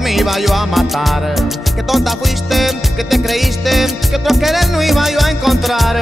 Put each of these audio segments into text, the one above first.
me iba yo a matar. Qué tonta fuiste, que te creíste, que otro querer no iba yo a encontrar.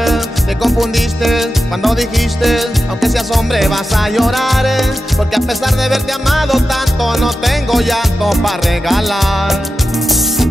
Te confundiste cuando dijiste, aunque seas hombre vas a llorar. Porque a pesar de haberte amado tanto, no tengo llanto para regalar.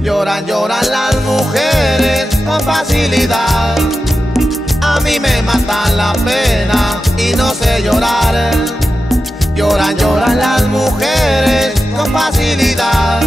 Lloran, lloran las mujeres con facilidad. A mí me mata la pena y no sé llorar. Lloran, lloran las mujeres con facilidad.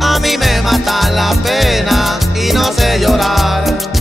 A mí me mata la pena y no sé llorar.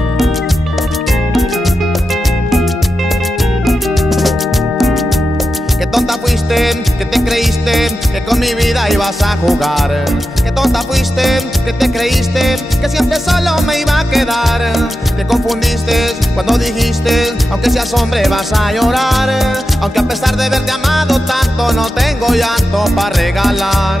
Tonta fuiste, que te creíste, que con mi vida ibas a jugar. Qué tonta fuiste, que te creíste, que siempre solo me iba a quedar. Te confundiste cuando dijiste, aunque seas hombre vas a llorar. Aunque a pesar de haberte amado tanto, no tengo llanto para regalar.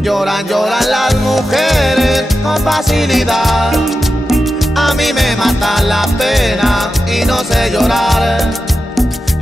Lloran, lloran las mujeres con facilidad. A mí me mata la pena y no sé llorar.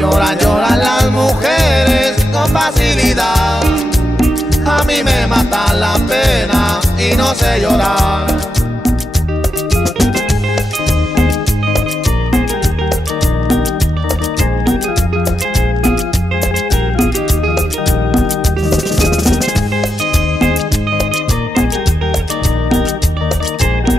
Lloran, lloran las mujeres con facilidad. A mí me mata la pena y no sé llorar.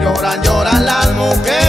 Lloran, lloran las mujeres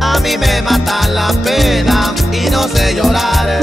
A mí me mata la pena y no sé llorar.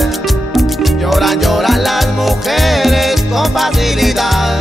Lloran, lloran las mujeres con facilidad.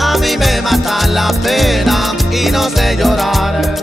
A mí me mata la pena y no sé llorar.